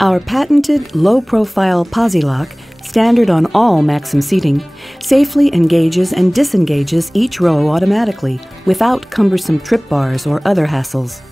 Our patented low-profile Posi-Lock, standard on all MAXAM seating, safely engages and disengages each row automatically without cumbersome trip bars or other hassles.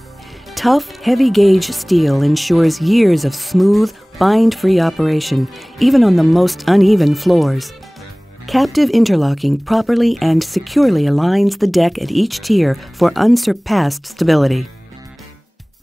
Tough, heavy gauge steel ensures years of smooth, bind free operation, even on the most uneven floors. Captive interlocking properly and securely aligns the deck at each tier for unsurpassed stability.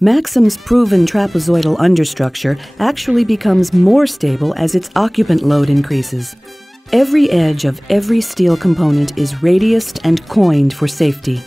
MAXAM's proven trapezoidal understructure actually becomes more stable as its occupant load increases. Every edge of every steel component is radiused and coined for safety.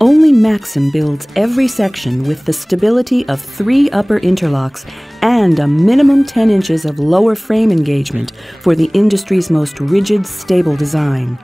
Only MAXAM builds every section with the stability of three upper interlocks and a minimum 10 inches of lower frame engagement for the industry's most rigid, stable design.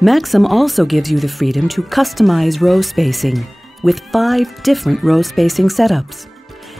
MAXAM also gives you the freedom to customize row spacing with five different row spacing setups.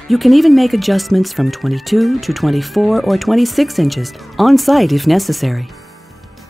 You can even make adjustments from 22 to 24 or 26 inches on site if necessary.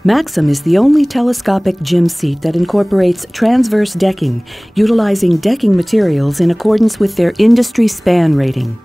MAXAM is the only telescopic gym seat that incorporates transverse decking, utilizing decking materials in accordance with their industry span rating.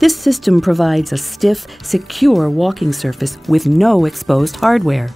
This system provides a stiff, secure walking surface with no exposed hardware.